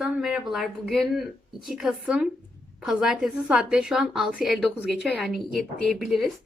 Videodan merhabalar. Bugün 2 Kasım Pazartesi saatte şu an 6.59 geçiyor. Yani 7 diyebiliriz.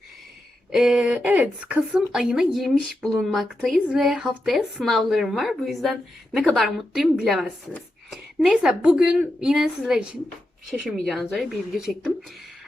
Ee, evet Kasım ayına girmiş bulunmaktayız ve haftaya sınavlarım var. Bu yüzden ne kadar mutluyum bilemezsiniz. Neyse bugün yine sizler için şaşırmayacağınız üzere bir video çektim.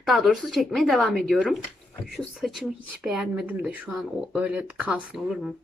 Daha doğrusu çekmeye devam ediyorum. Şu saçımı hiç beğenmedim de şu an o öyle kalsın olur mu?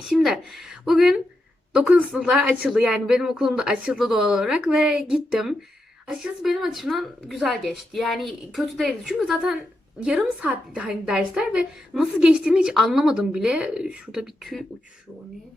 Şimdi bugün 9 sınıflar açıldı. Yani benim okulum da açıldı doğal olarak ve gittim. Açıkçası benim açımdan güzel geçti. Yani kötü değildi. Çünkü zaten yarım saatte hani dersler ve nasıl geçtiğini hiç anlamadım bile. Şurada bir tüy uçuyor. Ne?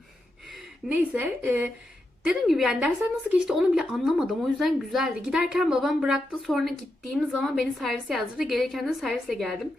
Neyse. E, dediğim gibi yani dersler nasıl geçti onu bile anlamadım. O yüzden güzeldi. Giderken babam bıraktı. Sonra gittiğimiz zaman beni servise yazdırdı. Gelirken de servisle geldim.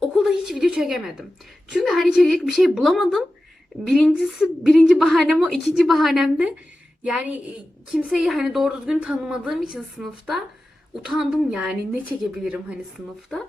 Okulda hiç video çekemedim. Çünkü hani çekecek bir şey bulamadım. Birincisi birinci bahanem o. ikinci bahanem de yani e, kimseyi hani doğru düzgün tanımadığım için sınıfta utandım yani ne çekebilirim hani sınıfta.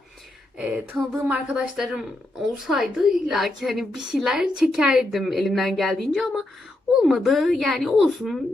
E, tanıdığım arkadaşlarım olsaydı illa ki hani bir şeyler çekerdim elimden geldiğince ama olmadı yani olsun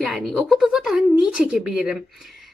yani okulda zaten hani neyi çekebilirim?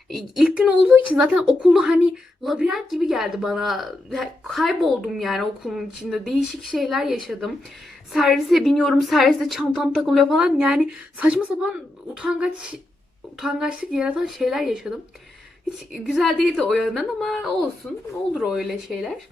İlk gün olduğu için zaten okulda hani labirent gibi geldi bana. Kayboldum yani okulun içinde. Değişik şeyler yaşadım. Servise biniyorum, serviste çantam takılıyor falan. Yani saçma sapan utangaç utangaçlık yaratan şeyler yaşadım. Hiç güzel değildi o yönden ama olsun. Olur öyle şeyler.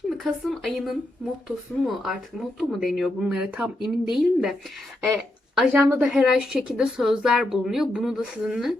Şimdi Kasım ayının mottosu mu artık motto mu deniyor bunlara tam emin değilim de. E, ajanda da her ay şu şekilde sözler bulunuyor. Bunu da sizinle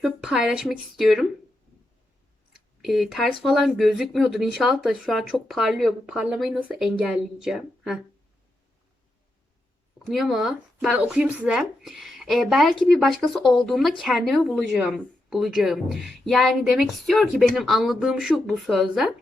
şöyle paylaşmak istiyorum. E, ters falan gözükmüyordur inşallah da şu an çok parlıyor. Bu parlamayı nasıl engelleyeceğim? Heh. Okunuyor mu? Ben okuyayım size. E, belki bir başkası olduğumda kendimi bulacağım. Bulacağım. Yani demek istiyor ki benim anladığım şu bu sözde.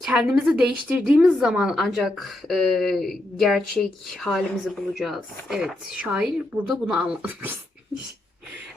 Kendimizi değiştirdiğimiz zaman ancak e, gerçek halimizi bulacağız. Evet, şair burada bunu anlatmak istemiş.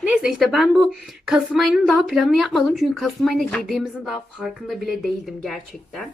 Neyse işte ben bu Kasım ayının daha planını yapmadım. Çünkü Kasım ayına girdiğimizin daha farkında bile değildim gerçekten.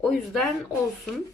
O yüzden olsun.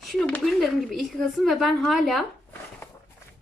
Şimdi bugün dediğim gibi ilk Kasım ve ben hala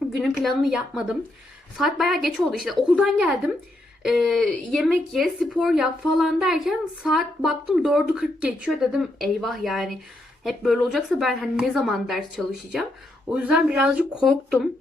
günün planını yapmadım. Saat bayağı geç oldu işte okuldan geldim. Ee, yemek ye, spor yap falan derken saat baktım 4'ü 40 geçiyor dedim eyvah yani hep böyle olacaksa ben hani ne zaman ders çalışacağım. O yüzden birazcık korktum.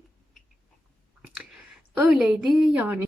Öyleydi yani.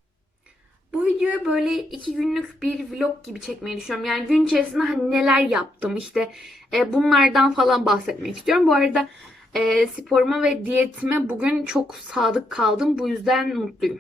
Bu videoyu böyle iki günlük bir vlog gibi çekmeyi düşünüyorum. Yani gün içerisinde hani neler yaptım işte e, bunlardan falan bahsetmek istiyorum. Bu arada e, sporuma ve diyetime bugün çok sadık kaldım. Bu yüzden mutluyum.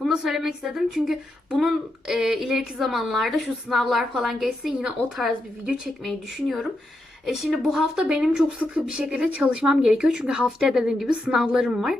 Bunu da söylemek istedim çünkü bunun e, ileriki zamanlarda şu sınavlar falan geçsin yine o tarz bir video çekmeyi düşünüyorum. E şimdi bu hafta benim çok sıkı bir şekilde çalışmam gerekiyor. Çünkü haftaya dediğim gibi sınavlarım var.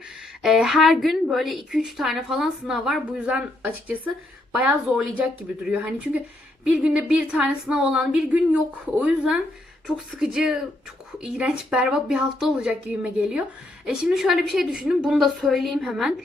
E, her gün böyle 2-3 tane falan sınav var. Bu yüzden açıkçası bayağı zorlayacak gibi duruyor. Hani çünkü bir günde bir tane sınav olan bir gün yok. O yüzden çok sıkıcı, çok iğrenç, berbat bir hafta olacak gibime geliyor. E şimdi şöyle bir şey düşündüm. Bunu da söyleyeyim hemen.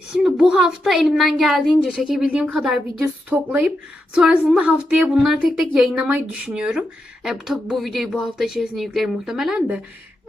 Şimdi bu hafta elimden geldiğince çekebildiğim kadar video stoklayıp sonrasında haftaya bunları tek tek yayınlamayı düşünüyorum. E, tabii bu videoyu bu hafta içerisinde yüklerim muhtemelen de.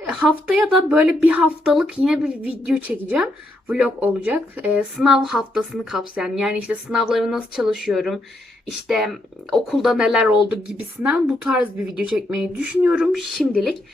E, haftaya da böyle bir haftalık yine bir video çekeceğim. Vlog olacak. E, sınav haftasını kapsayan yani işte sınavları nasıl çalışıyorum, işte okulda neler oldu gibisinden bu tarz bir video çekmeyi düşünüyorum şimdilik.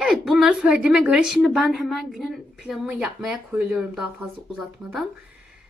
Evet bunları söylediğime göre şimdi ben hemen günün planını yapmaya koyuluyorum daha fazla uzatmadan.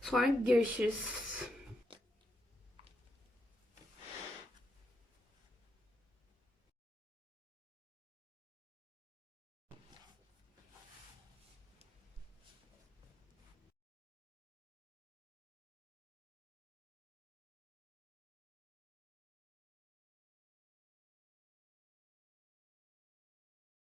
Sonra görüşürüz.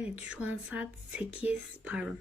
Evet şu an saat 8 pardon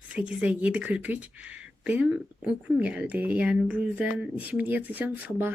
8'e 7.43. Benim uykum geldi. Yani bu yüzden şimdi yatacağım sabah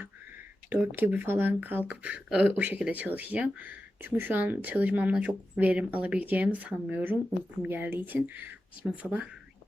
4 gibi falan kalkıp o şekilde çalışacağım. Çünkü şu an çalışmamdan çok verim alabileceğimi sanmıyorum uykum geldiği için. O zaman sabah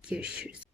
görüşürüz.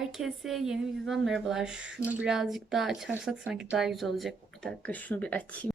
Herkese yeni videodan merhabalar. Şunu birazcık daha açarsak sanki daha güzel olacak. Bir dakika şunu bir açayım.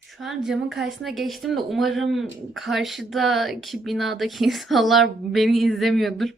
Şu an camın karşısına geçtim de umarım karşıdaki binadaki insanlar beni izlemiyordur.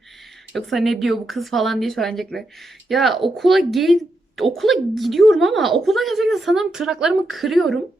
Yoksa ne diyor bu kız falan diye söyleyecekler. Ya okula gel okula gidiyorum ama okulda gerçekten sanırım tırnaklarımı kırıyorum.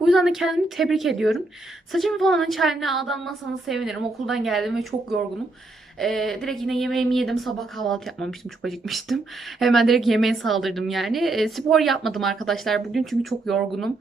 Bu yüzden de kendimi tebrik ediyorum. Saçımı falan hiç haline aldanmazsanız sevinirim. Okuldan geldim ve çok yorgunum. Ee, direkt yine yemeğimi yedim. Sabah kahvaltı yapmamıştım. Çok acıkmıştım. Hemen direkt yemeğe saldırdım yani. Ee, spor yapmadım arkadaşlar bugün çünkü çok yorgunum.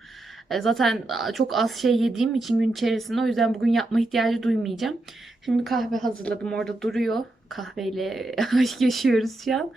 Ee, zaten çok az şey yediğim için gün içerisinde o yüzden bugün yapma ihtiyacı duymayacağım. Şimdi kahve hazırladım orada duruyor. Kahveyle aşk yaşıyoruz şu an.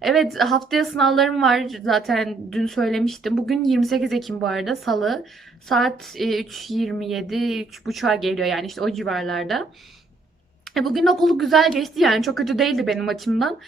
Evet haftaya sınavlarım var. Zaten dün söylemiştim. Bugün 28 Ekim bu arada Salı. Saat e, 3.27, 3.30'a geliyor yani işte o civarlarda. E, Bugün okulu güzel geçti yani çok kötü değildi benim açımdan.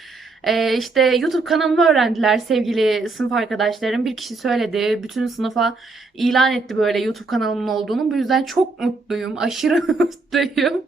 E, işte YouTube kanalımı öğrendiler sevgili sınıf arkadaşlarım. Bir kişi söyledi. Bütün sınıfa ilan etti böyle YouTube kanalımın olduğunu. Bu yüzden çok mutluyum. Aşırı mutluyum.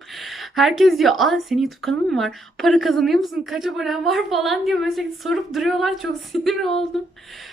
Herkes diyor aa senin YouTube kanalın mı var? Para kazanıyor musun? Kaç abonen var falan diye böyle sorup duruyorlar. Çok sinir oldum.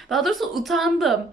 Daha doğrusu utandım.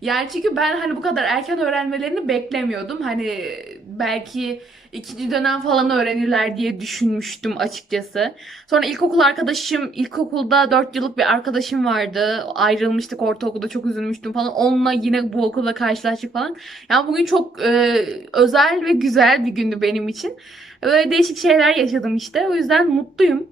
Yani çünkü ben hani bu kadar erken öğrenmelerini beklemiyordum. Hani belki ikinci dönem falan öğrenirler diye düşünmüştüm açıkçası. Sonra ilkokul arkadaşım, ilkokulda 4 yıllık bir arkadaşım vardı. Ayrılmıştık ortaokulda çok üzülmüştüm falan. Onunla yine bu okulda karşılaştık falan. Yani bugün çok e, özel ve güzel bir gündü benim için. Böyle değişik şeyler yaşadım işte. O yüzden mutluyum.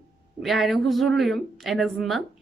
Yani huzurluyum en azından.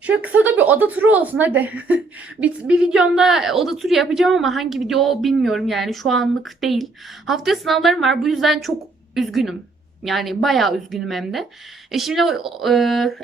Şöyle kısa da bir oda turu olsun hadi. bir, bir videomda oda turu yapacağım ama hangi video bilmiyorum yani şu anlık değil. Haftaya sınavlarım var bu yüzden çok üzgünüm. Yani bayağı üzgünüm hem de. E şimdi e,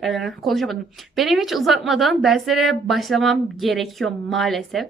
e, konuşamadım. Benim hiç uzatmadan derslere başlamam gerekiyor maalesef.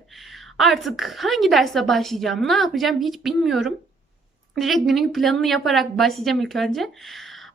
Artık hangi derse başlayacağım, ne yapacağım hiç bilmiyorum. Direkt günün planını yaparak başlayacağım ilk önce.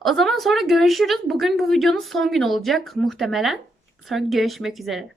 O zaman sonra görüşürüz. Bugün bu videonun son gün olacak muhtemelen. Sonra görüşmek üzere.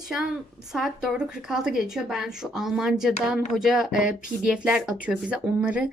Evet şu an saat 4'ü 46 geçiyor. Ben şu Almancadan hoca e, PDF'ler atıyor bize. Onları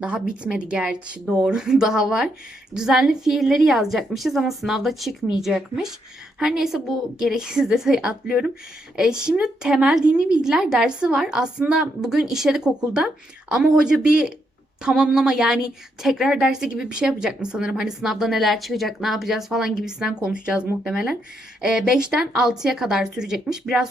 daha bitmedi gerçi doğru daha var. Düzenli fiilleri yazacakmışız ama sınavda çıkmayacakmış. Her neyse bu gereksiz detayı atlıyorum. E, şimdi temel dini bilgiler dersi var. Aslında bugün işledik okulda ama hoca bir tamamlama yani tekrar dersi gibi bir şey yapacak mı sanırım. Hani sınavda neler çıkacak, ne yapacağız falan gibisinden konuşacağız muhtemelen. E, 5'ten 6'ya kadar sürecekmiş. Biraz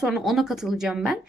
sonra ona katılacağım ben.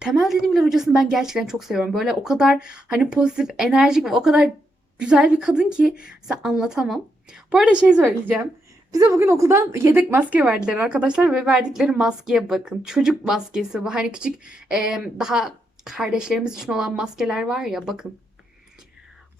Temel Dedim Bilir hocasını ben gerçekten çok seviyorum. Böyle o kadar hani pozitif, enerjik ve o kadar güzel bir kadın ki size anlatamam. Bu arada şey söyleyeceğim. Bize bugün okuldan yedek maske verdiler arkadaşlar ve verdikleri maskeye bakın. Çocuk maskesi bu. Hani küçük e, daha kardeşlerimiz için olan maskeler var ya bakın.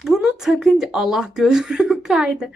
Bunu takınca Allah gözüm kaydı.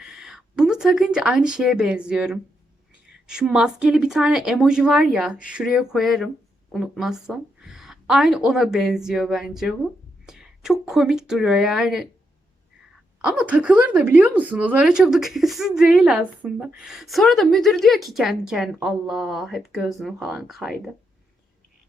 Bunu takınca aynı şeye benziyorum. Şu maskeli bir tane emoji var ya şuraya koyarım unutmazsam. Aynı ona benziyor bence bu. Çok komik duruyor yani. Ama takılır da biliyor musunuz? Öyle çok da değil aslında. Sonra da müdür diyor ki kendi kendine Allah hep gözüm falan kaydı.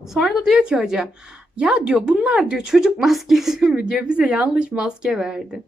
Sonra da diyor ki hoca ya diyor bunlar diyor çocuk maskesi mi diyor bize yanlış maske verdi.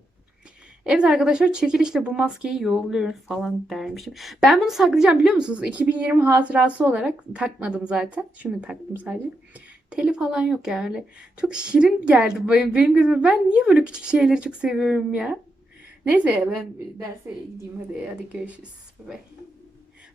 Evet arkadaşlar çekilişle bu maskeyi yolluyoruz falan dermişim. Ben bunu saklayacağım biliyor musunuz? 2020 hatırası olarak takmadım zaten. Şimdi taktım sadece. Teli falan yok yani. Öyle Çok şirin geldi benim, benim gözüme. Ben niye böyle küçük şeyleri çok seviyorum ya? Neyse ben derse gideyim hadi. Hadi görüşürüz. Bye.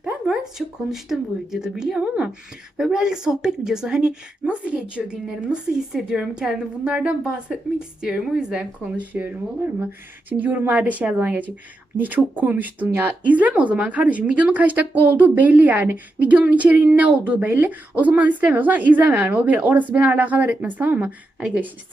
Ben bu arada çok konuştum bu videoda biliyorum ama böyle birazcık sohbet videosu. Hani nasıl geçiyor günlerim, nasıl hissediyorum kendimi bunlardan bahsetmek istiyorum. O yüzden konuşuyorum olur mu? Şimdi yorumlarda şey yazan geçeyim. Ne çok konuştun ya. İzleme o zaman kardeşim. Videonun kaç dakika olduğu belli yani. Videonun içeriğinin ne olduğu belli. O zaman istemiyorsan izleme yani. O bir, orası beni alakadar etmez tamam mı? Hadi görüşürüz.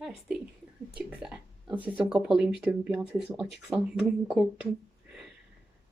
Ders değil. Çok güzel. Sesim kapalıymış tabii bir an sesim açık sandım. Korktum.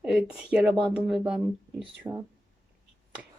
Evet yara bandım ve ben mutluyuz şu an.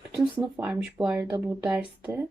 Bütün sınıf varmış bu arada bu derste.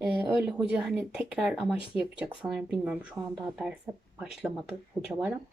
Ee, öyle hoca hani tekrar amaçlı yapacak sanırım. Bilmiyorum şu an daha derse başlamadı hoca var ama.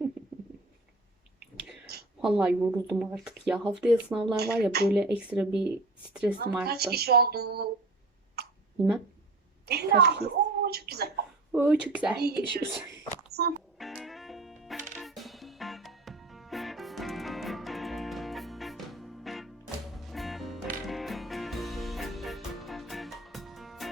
Vallahi yoruldum artık ya. Haftaya sınavlar var ya böyle ekstra bir stresim Kaç arttı. kişi oldu? Bilmem. 56. Oo çok güzel. Oo, çok güzel. İyi Görüşürüz.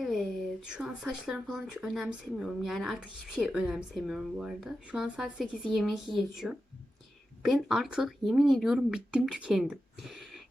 Evet, şu an saçlarım falan hiç önemsemiyorum. Yani artık hiçbir şey önemsemiyorum bu arada. Şu an saat 8.22 geçiyor. Ben artık yemin ediyorum bittim tükendim.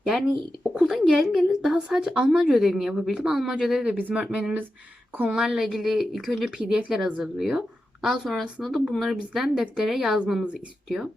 Yani okuldan geldim geleli daha sadece Almanca ödevini yapabildim. Almanca ödevi de bizim öğretmenimiz konularla ilgili ilk önce PDF'ler hazırlıyor. Daha sonrasında da bunları bizden deftere yazmamızı istiyor.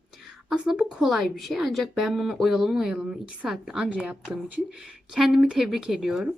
Aslında bu kolay bir şey ancak ben bunu oyalana oyalana 2 saatte anca yaptığım için kendimi tebrik ediyorum.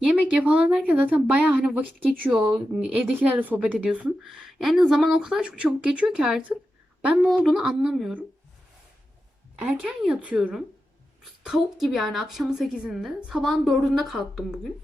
Yemek ye falan derken zaten bayağı hani vakit geçiyor. Evdekilerle sohbet ediyorsun. Yani zaman o kadar çok çabuk geçiyor ki artık. Ben ne olduğunu anlamıyorum. Erken yatıyorum. Tavuk gibi yani akşamın 8'inde. Sabahın 4'ünde kalktım bugün.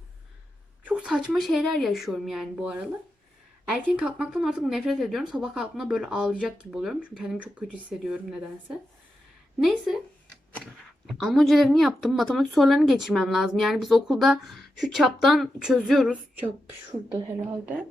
Çok saçma şeyler yaşıyorum yani bu aralar. Erken kalkmaktan artık nefret ediyorum. Sabah kalktığımda böyle ağlayacak gibi oluyorum. Çünkü kendimi çok kötü hissediyorum nedense. Neyse. Almanca ödevini yaptım. Matematik sorularını geçirmem lazım. Yani biz okulda şu çaptan çözüyoruz. Çap şurada herhalde.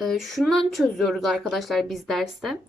Ee, şundan çözüyoruz arkadaşlar biz derste.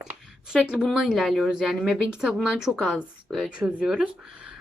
Sürekli bundan ilerliyoruz. Yani MEB'in kitabından çok az e, çözüyoruz.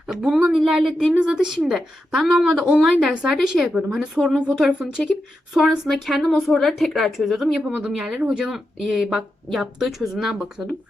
E, Bundan ilerlediğimizde de şimdi ben normalde online derslerde şey yapıyordum. Hani sorunun fotoğrafını çekip sonrasında kendim o soruları tekrar çözüyordum. Yapamadığım yerleri hocanın e, bak yaptığı çözümden bakıyordum.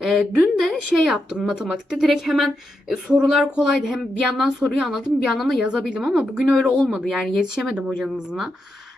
E, dün de şey yaptım matematikte. Direkt hemen e, sorular kolaydı. Hem bir yandan soruyu anladım bir yandan da yazabildim ama bugün öyle olmadı. Yani yetişemedim hocanın hızına.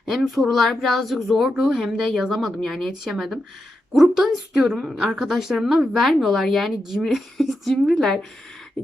Hem sorular birazcık zordu hem de yazamadım yani yetişemedim. Gruptan istiyorum arkadaşlarımdan vermiyorlar yani cimri, cimriler.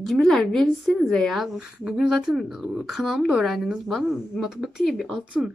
Cimriler verirsenize ya. Bugün zaten kanalımda öğrendiniz. Bana matematiği bir atın.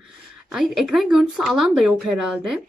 Hayır ekran görüntüsü alan da yok herhalde.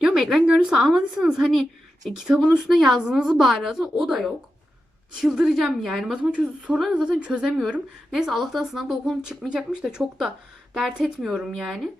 Diyorum ekran görüntüsü almadıysanız hani e, kitabın üstüne yazdığınızı bari atın. O da yok. Çıldıracağım yani. Matematik sorularını zaten çözemiyorum. Neyse Allah'tan sınavda o konu çıkmayacakmış da çok da dert etmiyorum yani.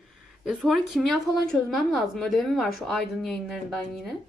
E, sonra kimya falan çözmem lazım. Ödevim var şu Aydın yayınlarından yine.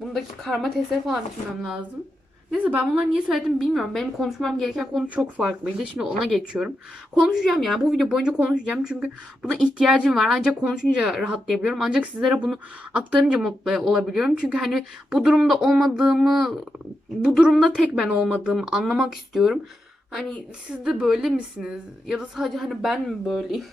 Bundaki karma testleri falan bitirmem lazım. Neyse ben bunları niye söyledim bilmiyorum. Benim konuşmam gereken konu çok farklıydı. Şimdi ona geçiyorum. Konuşacağım yani. Bu video boyunca konuşacağım. Çünkü buna ihtiyacım var. Ancak konuşunca rahatlayabiliyorum. Ancak sizlere bunu aktarınca mutlu olabiliyorum. Çünkü hani bu durumda olmadığımı, bu durumda tek ben olmadığımı anlamak istiyorum. Hani siz de böyle misiniz? Ya da sadece hani ben mi böyleyim?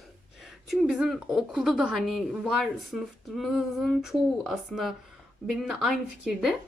Çünkü bizim okulda da hani var sınıfımızın çoğu aslında benimle aynı fikirde.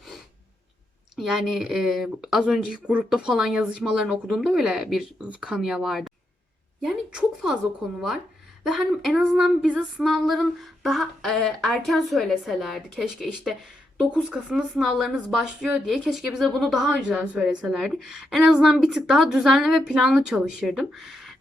Yani e, az önceki grupta falan yazışmalarını okuduğumda öyle bir kanıya vardı. Yani çok fazla konu var. Ve hani en azından bize sınavların daha e, erken söyleselerdi. Keşke işte 9 Kasım'da sınavlarınız başlıyor diye. Keşke bize bunu daha önceden söyleselerdi. En azından bir tık daha düzenli ve planlı çalışırdım.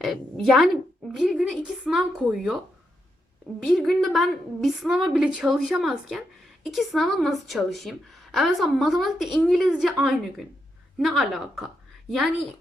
E, yani bir güne iki sınav koyuyor. Bir günde ben bir sınava bile çalışamazken iki sınava nasıl çalışayım? Yani mesela matematikle İngilizce aynı gün. Ne alaka? Yani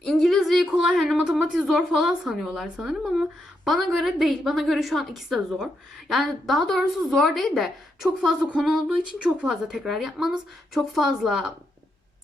İngilizceyi kolay hani matematik zor falan sanıyorlar sanırım ama bana göre değil. Bana göre şu an ikisi de zor. Yani daha doğrusu zor değil de çok fazla konu olduğu için çok fazla tekrar yapmanız, çok fazla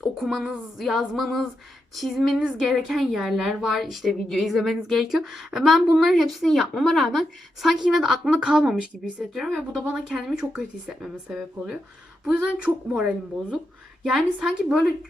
okumanız, yazmanız, çizmeniz gereken yerler var. İşte video izlemeniz gerekiyor. Ve ben bunların hepsini yapmama rağmen sanki yine de aklımda kalmamış gibi hissediyorum ve bu da bana kendimi çok kötü hissetmeme sebep oluyor. Bu yüzden çok moralim bozuk. Yani sanki böyle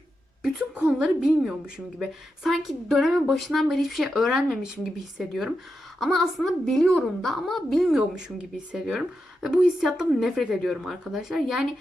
bütün konuları bilmiyormuşum gibi. Sanki dönemin başından beri hiçbir şey öğrenmemişim gibi hissediyorum. Ama aslında biliyorum da ama bilmiyormuşum gibi hissediyorum. Ve bu hissiyattan nefret ediyorum arkadaşlar. Yani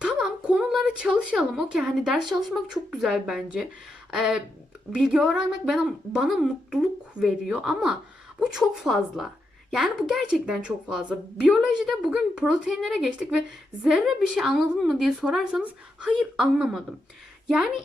tamam konuları çalışalım. Okey hani ders çalışmak çok güzel bence. Ee, bilgi öğrenmek bana, bana mutluluk veriyor ama bu çok fazla. Yani bu gerçekten çok fazla. Biyolojide bugün proteinlere geçtik ve zerre bir şey anladın mı diye sorarsanız hayır anlamadım. Yani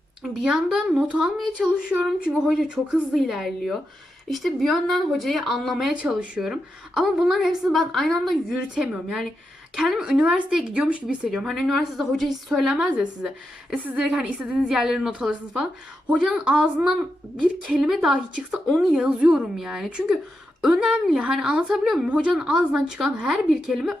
bir yandan not almaya çalışıyorum çünkü hoca çok hızlı ilerliyor. İşte bir yönden hocayı anlamaya çalışıyorum. Ama bunların hepsini ben aynı anda yürütemiyorum. Yani kendimi üniversiteye gidiyormuş gibi hissediyorum. Hani üniversitede hoca hiç söylemez ya size. E siz direkt hani istediğiniz yerleri not alırsınız falan. Hocanın ağzından bir kelime dahi çıksa onu yazıyorum yani. Çünkü önemli. Hani anlatabiliyor muyum? Hocanın ağzından çıkan her bir kelime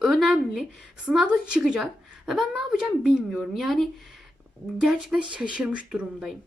önemli. Sınavda çıkacak. Ve ben ne yapacağım bilmiyorum. Yani gerçekten şaşırmış durumdayım.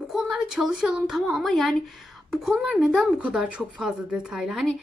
Bu konularda çalışalım tamam ama yani bu konular neden bu kadar çok fazla detaylı? Hani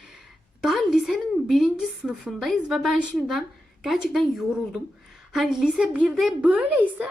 daha lisenin birinci sınıfındayız ve ben şimdiden gerçekten yoruldum. Hani lise 1'de böyleyse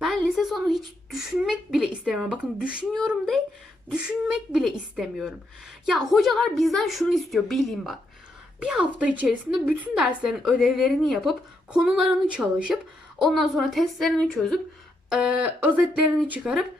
ben lise sonu hiç düşünmek bile istemiyorum. Bakın düşünüyorum değil, düşünmek bile istemiyorum. Ya hocalar bizden şunu istiyor bileyim bak. Bir hafta içerisinde bütün derslerin ödevlerini yapıp konularını çalışıp ondan sonra testlerini çözüp e, özetlerini çıkarıp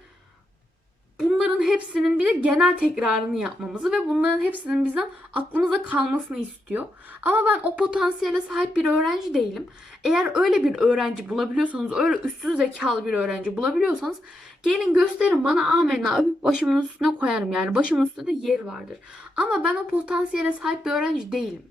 bunların hepsinin bir de genel tekrarını yapmamızı ve bunların hepsinin bizden aklımıza kalmasını istiyor. Ama ben o potansiyele sahip bir öğrenci değilim. Eğer öyle bir öğrenci bulabiliyorsanız, öyle üstün zekalı bir öğrenci bulabiliyorsanız gelin gösterin bana amenna başımın üstüne koyarım. Yani başımın üstünde de yer vardır. Ama ben o potansiyele sahip bir öğrenci değilim.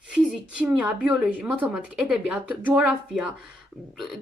Fizik, kimya, biyoloji, matematik, edebiyat, coğrafya,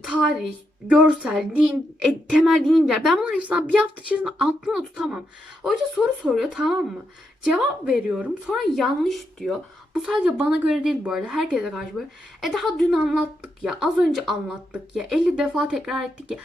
tarih, görsel, din, e, temel din bilgiler. Ben bunların hepsini bir hafta içerisinde aklımda tutamam. Hoca soru soruyor tamam mı? Cevap veriyorum. Sonra yanlış diyor. Bu sadece bana göre değil bu arada. Herkese karşı böyle. E daha dün anlattık ya. Az önce anlattık ya. 50 defa tekrar ettik ya.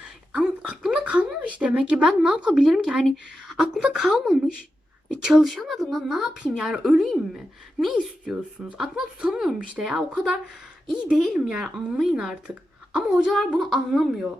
Aklımda kalmamış demek ki. Ben ne yapabilirim ki? Hani aklımda kalmamış. E çalışamadım da ne yapayım yani öleyim mi? Ne istiyorsunuz? Aklımda tutamıyorum işte ya. O kadar iyi değilim yani anlayın artık. Ama hocalar bunu anlamıyor.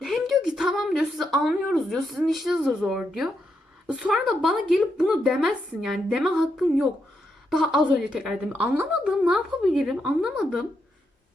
Hem diyor ki tamam diyor sizi anlıyoruz diyor. Sizin işiniz de zor diyor. Sonra da bana gelip bunu demezsin yani. Deme hakkın yok. Daha az önce tekrar dedim. Anlamadım ne yapabilirim anlamadım.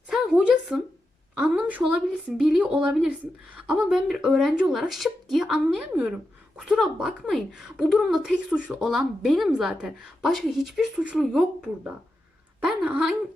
Sen hocasın. Anlamış olabilirsin. Biliyor olabilirsin. Ama ben bir öğrenci olarak şıp diye anlayamıyorum. Kusura bakmayın. Bu durumda tek suçlu olan benim zaten. Başka hiçbir suçlu yok burada. Ben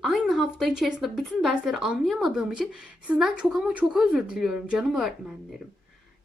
aynı, hafta içerisinde bütün dersleri anlayamadığım için sizden çok ama çok özür diliyorum canım öğretmenlerim.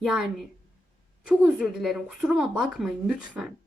Yani çok özür dilerim. Kusuruma bakmayın lütfen.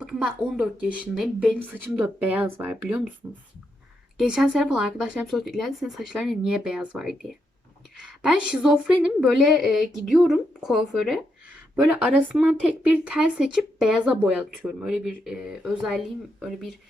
Bakın ben 14 yaşındayım. Benim saçımda beyaz var biliyor musunuz? Geçen sene falan arkadaşlarım sordu İlayda senin saçların niye beyaz var diye. Ben şizofrenim. Böyle e, gidiyorum kuaföre. Böyle arasından tek bir tel seçip beyaza boyatıyorum. Öyle bir e, özelliğim, öyle bir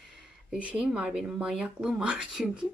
e, şeyim var benim. Manyaklığım var çünkü.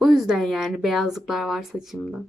O yüzden yani beyazlıklar var saçımda.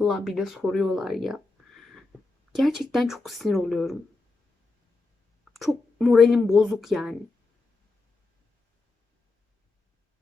Allah bir de soruyorlar ya. Gerçekten çok sinir oluyorum. Çok moralim bozuk yani.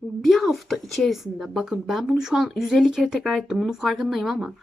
Bir hafta içerisinde bakın ben bunu şu an 150 kere tekrar ettim. Bunun farkındayım ama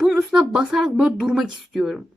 bunun üstüne basarak böyle durmak istiyorum.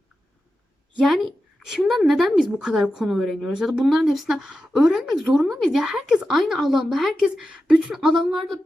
Yani şimdiden neden biz bu kadar konu öğreniyoruz ya da bunların hepsini öğrenmek zorunda mıyız? Ya herkes aynı alanda, herkes bütün alanlarda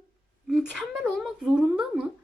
mükemmel olmak zorunda mı?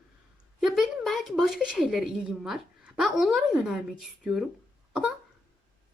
Ya benim belki başka şeylere ilgim var. Ben onlara yönelmek istiyorum. Ama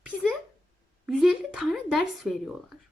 bize 150 tane ders veriyorlar.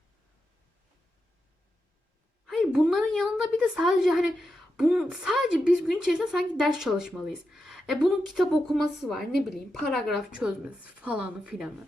Hayır bunların yanında bir de sadece hani bunun sadece biz gün içerisinde sanki ders çalışmalıyız. E bunun kitap okuması var ne bileyim paragraf çözmesi falanı filanı.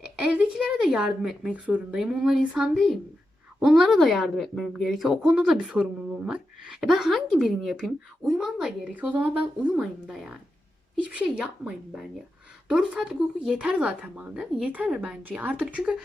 E, evdekilere de yardım etmek zorundayım. Onlar insan değil mi? Onlara da yardım etmem gerekiyor. O konuda da bir sorumluluğum var. E ben hangi birini yapayım? Uyumam da gerekiyor. O zaman ben uyumayayım da yani. Hiçbir şey yapmayayım ben ya. 4 saatlik uyku yeter zaten bana değil mi? Yeter bence. Artık çünkü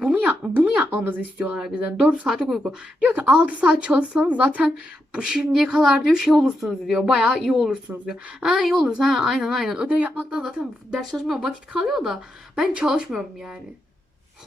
bunu yap bunu yapmamızı istiyorlar bizden. 4 saatlik uyku. Diyor ki 6 saat çalışsanız zaten şimdiye kadar diyor şey olursunuz diyor. Bayağı iyi olursunuz diyor. Ha iyi oluruz ha aynen aynen. Ödev yapmaktan zaten ders çalışmaya vakit kalıyor da ben çalışmıyorum yani.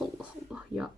Allah Allah ya.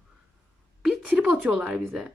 Bir trip atıyorlar bize.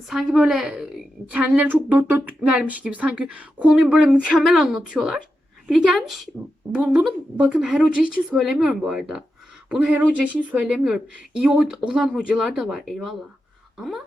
Sanki böyle kendileri çok dört dörtlük vermiş gibi. Sanki konuyu böyle mükemmel anlatıyorlar. Biri gelmiş. Bu, bunu bakın her hoca için söylemiyorum bu arada. Bunu her hoca için söylemiyorum. İyi olan hocalar da var eyvallah. Ama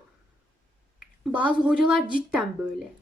bazı hocalar cidden böyle.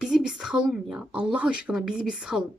Bizi bir salın ya. Allah aşkına bizi bir salın.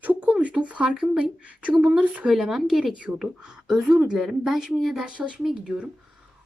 Çok konuştum farkındayım. Çünkü bunları söylemem gerekiyordu. Özür dilerim. Ben şimdi yine ders çalışmaya gidiyorum.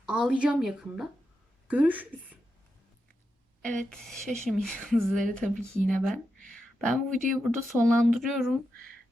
Ağlayacağım yakında. Görüşürüz. Evet, şaşırmayacağınız üzere tabii ki yine ben. Ben bu videoyu burada sonlandırıyorum.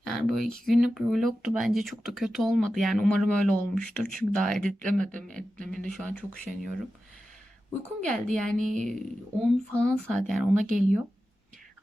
Yani böyle iki günlük bir vlogtu. Bence çok da kötü olmadı. Yani umarım öyle olmuştur. Çünkü daha editlemedim. Editlemeye de şu an çok üşeniyorum. Uykum geldi yani 10 falan saat yani ona geliyor.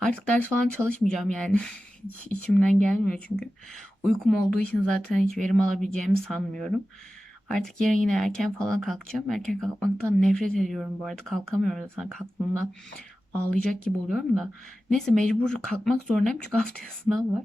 Artık ders falan çalışmayacağım yani. İçimden gelmiyor çünkü. Uykum olduğu için zaten hiç verim alabileceğimi sanmıyorum. Artık yarın yine erken falan kalkacağım. Erken kalkmaktan nefret ediyorum bu arada. Kalkamıyorum zaten kalktığımda ağlayacak gibi oluyorum da. Neyse mecbur kalkmak zorundayım çünkü haftaya sınav var.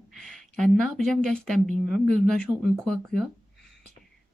Yani ne yapacağım gerçekten bilmiyorum. Gözümden şu an uyku akıyor.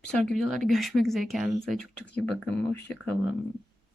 Bir sonraki videolarda görüşmek üzere. Kendinize çok çok iyi bakın. Hoşçakalın.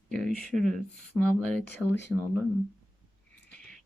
Görüşürüz. Sınavlara çalışın olur mu?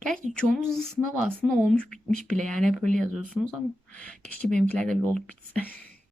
Gerçi çoğunuzun sınavı aslında olmuş bitmiş bile. Yani hep öyle yazıyorsunuz ama keşke benimkiler de bir olup bitse.